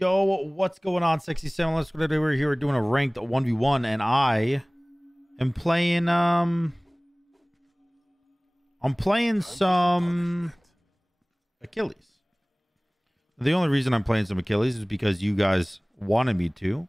Yo, what's going on, 67? Let's go today. We're here doing a ranked 1v1, and I am playing, um, I'm playing some Achilles. The only reason I'm playing some Achilles is because you guys wanted me to.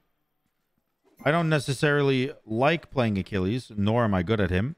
I don't necessarily like playing Achilles, nor am I good at him.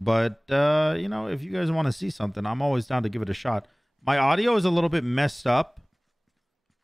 But, uh, you know, if you guys want to see something, I'm always down to give it a shot. My audio is a little bit messed up.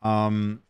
Um,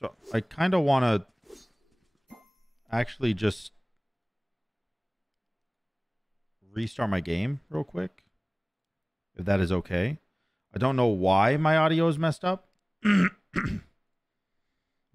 so I kind of want to actually just restart my game real quick. If that is okay. I don't know why my audio is messed up. but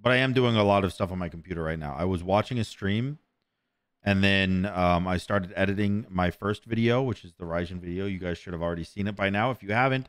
I am doing a lot of stuff on my computer right now. I was watching a stream and then um, I started editing my first video, which is the Raijin video. You guys should have already seen it by now. If you haven't,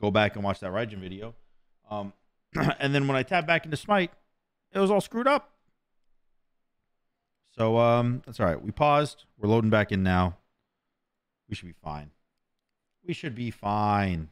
go back and watch that Raijin video. Um, and then when I tap back into Smite, it was all screwed up. So um, that's all right. We paused. We're loading back in now. We should be fine. We should be fine.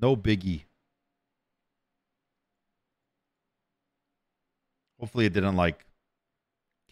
No biggie. Hopefully it didn't like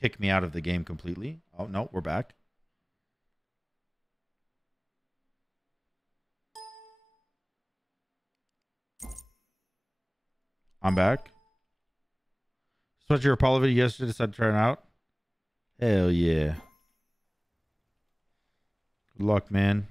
kick me out of the game completely. Oh, no, we're back. I'm back. Switch your Apollo video yesterday, decided to try it out. Hell yeah. Good luck, man.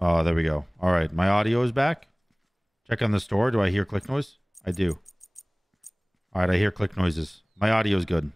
Oh, there we go. All right, my audio is back. Check on the store. Do I hear click noise? I do. All right, I hear click noises. My audio is good.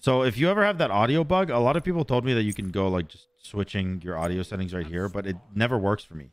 So if you ever have that audio bug, a lot of people told me that you can go like just switching your audio settings right here, but it never works for me.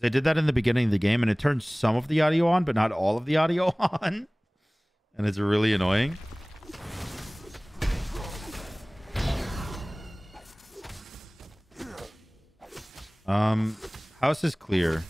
They did that in the beginning of the game, and it turns some of the audio on, but not all of the audio on. And it's really annoying. Um, house is clear.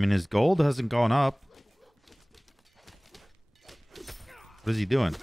I mean, his gold hasn't gone up. What is he doing?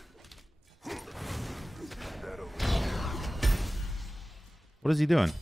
What is he doing?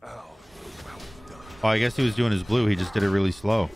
Oh, I guess he was doing his blue. He just did it really slow.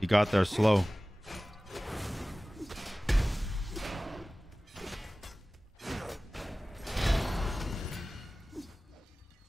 He got there slow.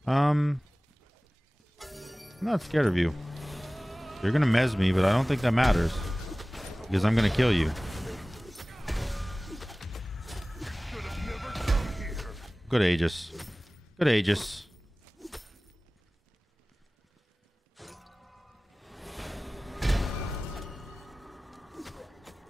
Um, I'm not scared of you. You're gonna mez me, but I don't think that matters. Because I'm gonna kill you. Good Aegis. Good Aegis.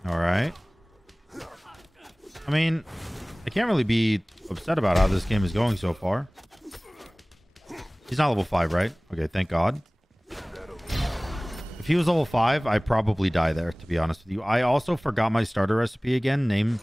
Alright. I mean, I can't really be upset about how this game is going so far. He's not level 5, right? Okay, thank God. If he was level 5, I'd probably die there, to be honest with you. I also forgot my starter recipe again. Name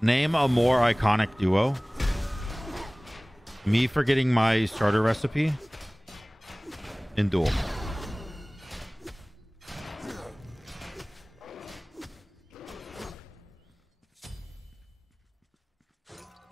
name a more iconic duo. Me forgetting my starter recipe in duel.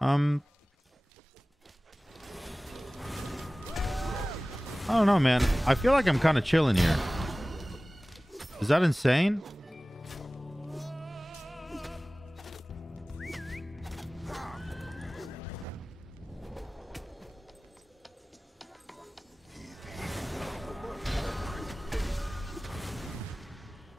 Um, I don't know, man. I feel like I'm kind of chilling here. Is that insane?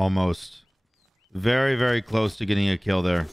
Almost. Very, very close to getting a kill there.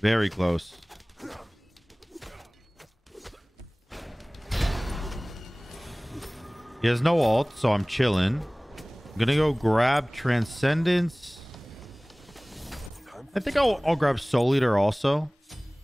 Very close. He has no ult, so I'm chilling. I'm gonna go grab Transcendence. I think I'll, I'll grab Soul Eater also.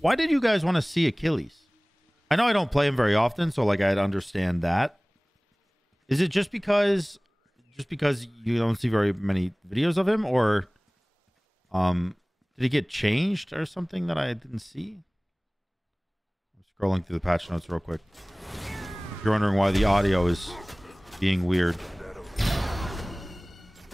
Why did you guys want to see Achilles? I know I don't play him very often, so like I'd understand that. Is it just because just because you don't see very many videos of him or um did he get changed or something that I didn't see? I'm scrolling through the patch notes real quick. If you're wondering why the audio is being weird.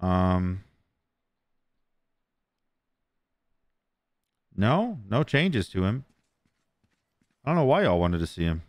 Um. No, no changes to him. I don't know why y'all wanted to see him.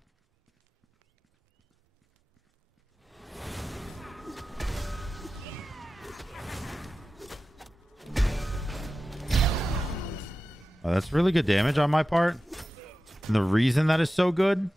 Oh, that's really good damage on my part. And the reason that is so good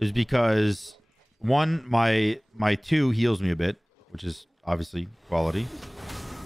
is because one, my my two heals me a bit, which is obviously quality.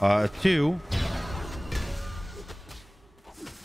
Uh, two,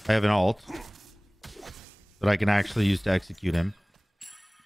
I have an ult that I can actually use to execute him.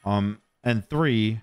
Um, and three,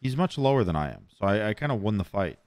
he's much lower than I am, so I, I kind of won the fight.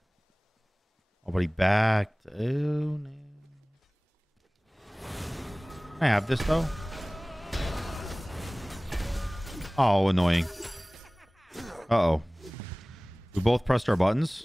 Oh, but he backed. Oh no. I have this though. Oh, annoying. Uh-oh. We both pressed our buttons.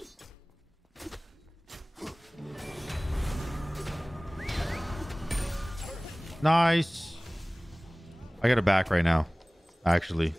Nice. I got a back right now, actually.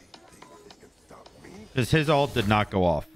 Because his ult did not go off.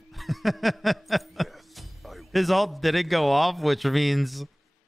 his ult didn't go off, which means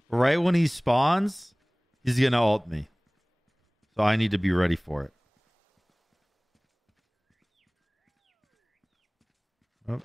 right when he spawns, he's going to ult me. So I need to be ready for it. Oh.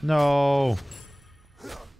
No.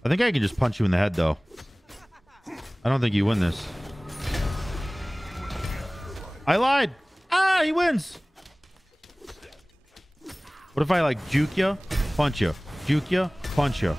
I think I can just punch you in the head, though. I don't think you win this. I lied. Ah, he wins. What if I, like, juke you, punch you, juke you, punch you? All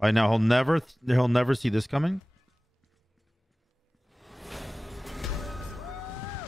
right, now he'll never, he'll never see this coming.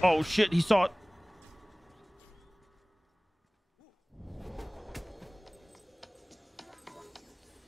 Oh, shit, he saw it.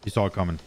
He saw it coming.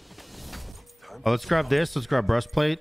Oh, let's grab this. Let's grab breastplate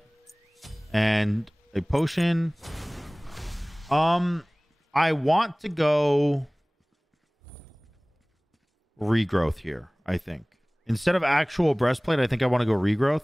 and a potion. Um, I want to go regrowth here. I think instead of actual breastplate, I think I want to go regrowth.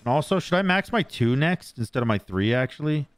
And also, should I max my two next instead of my three, actually?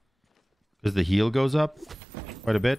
Because the heal goes up quite a bit.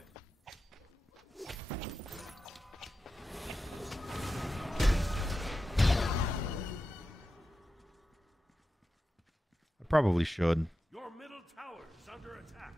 Probably should. Your middle tower is under attack.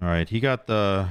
All right, he got the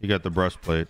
he got the breastplate.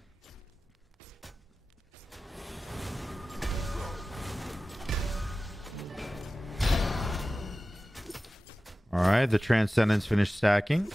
All right, the Transcendence finished stacking.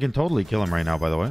I can totally kill him right now, by the way.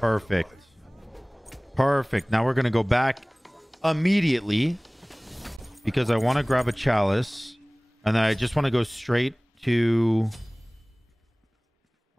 Perfect. Perfect. Now we're going to go back immediately because I want to grab a chalice and then I just want to go straight to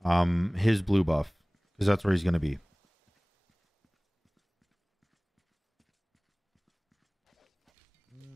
um his blue buff because that's where he's going to be.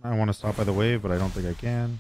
I want to stop by the wave, but I don't think I can.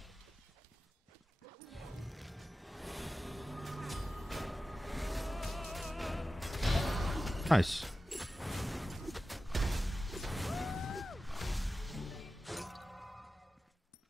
Nice.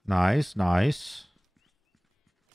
Nice, nice.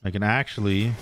I can actually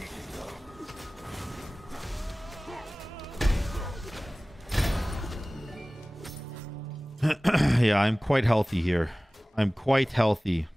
yeah, I'm quite healthy here. I'm quite healthy.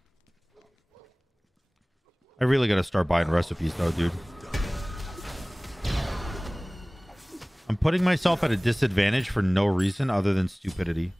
I really gotta start buying recipes though, dude. I'm putting myself at a disadvantage for no reason other than stupidity.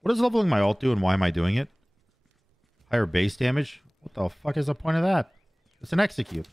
What does leveling my ult do and why am I doing it? Higher base damage? What the fuck is the point of that? It's an execute.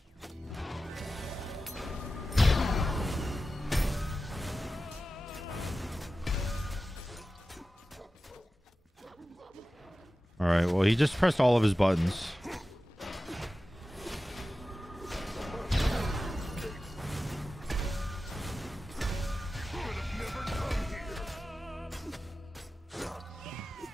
All right. Well, he just pressed all of his buttons.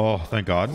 Oh, thank God.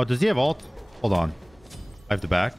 Oh, does he have ult? Hold on. I have to back.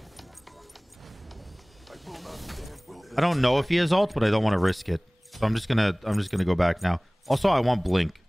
I don't know if he has ult, but I don't want to risk it. So I'm just gonna I'm just gonna go back now. Also, I want blink.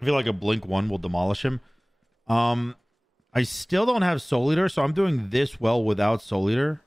I feel like a blink one will demolish him. Um I still don't have Soul Eater, so I'm doing this well without Soul Eater.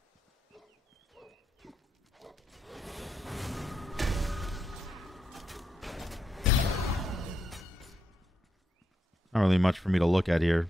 Not really much for me to look at here.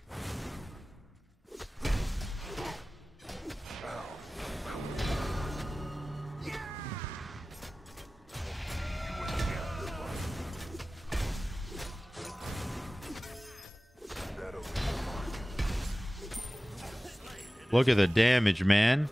Look at the damage, man.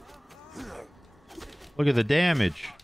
Look at the damage.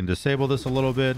Can disable this a little bit.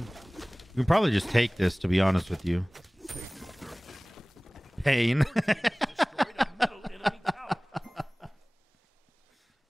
We can probably just take this, to be honest with you. Pain.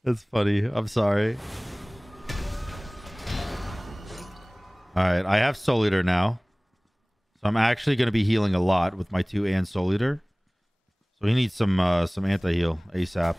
That's funny. I'm sorry. All right. I have Soul Eater now. So I'm actually going to be healing a lot with my two and Soul Eater. So he needs some uh, some anti-heal ASAP.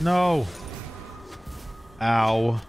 No. Ow.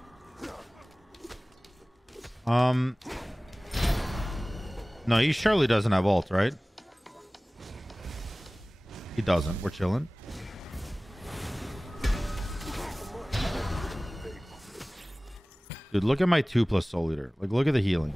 Um. No, he surely doesn't have ult, right? He doesn't. We're chilling. Dude, look at my 2 plus Soul Eater. Like, look at the healing.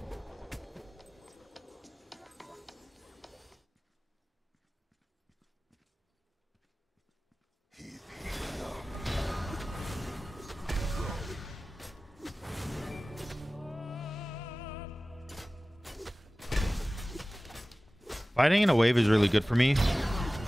Fighting in a wave is really good for me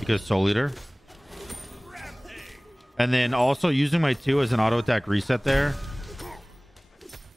because Soul Eater. And then also using my 2 as an auto attack reset there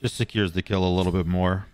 just secures the kill a little bit more.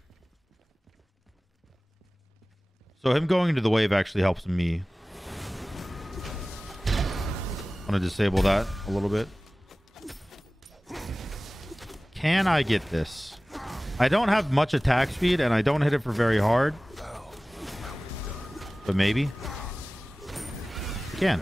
So him going into the wave actually helps me. I want to disable that a little bit. Can I get this? I don't have much attack speed and I don't hit it for very hard. But maybe. You can.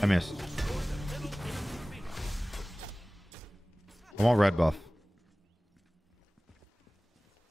I missed. I want red buff.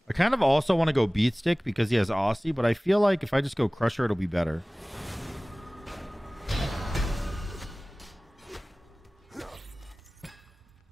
I kind of also want to go beat stick because he has Asi, but I feel like if I just go crusher, it'll be better.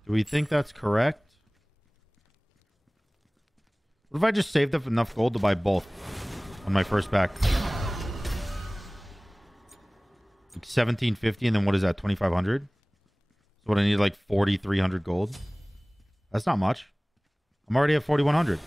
Do we think that's correct? What if I just saved up enough gold to buy both? On my first pack. 1750 and then what is that 2500 so what i need like 4300 gold? That's not much. I'm already at 4100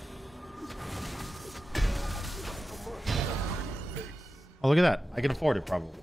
oh look at that. I can afford it probably.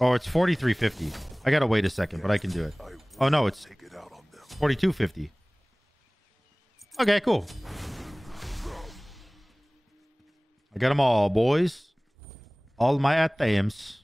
Oh it's 4350 i gotta wait a second but i can do it. Oh no it's 4250 okay cool I got them all, boys. All my items.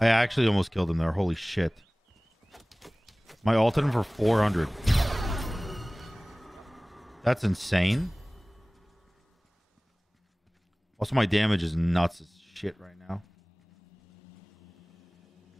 I actually almost killed him there. Holy shit. My him for 400. That's insane. Also, my damage is nuts as shit right now.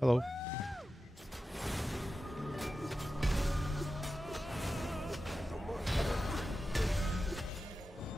Hello.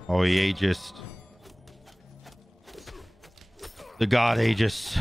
Oh, he Aegis. The god Aegis.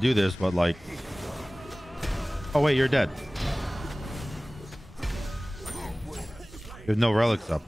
Do this, but like... Oh, wait, you're dead. There's no relics up.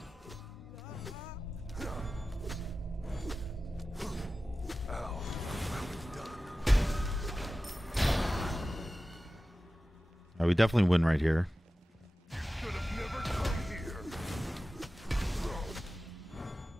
We definitely win right here.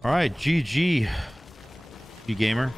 All right, GG, G gamer.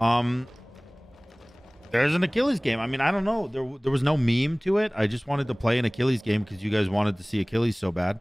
Um, there's an Achilles game. I mean, I don't know. There, there was no meme to it. I just wanted to play an Achilles game because you guys wanted to see Achilles so bad.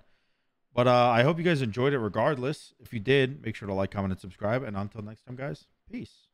But uh, I hope you guys enjoyed it regardless. If you did, make sure to like, comment, and subscribe. And until next time, guys, peace.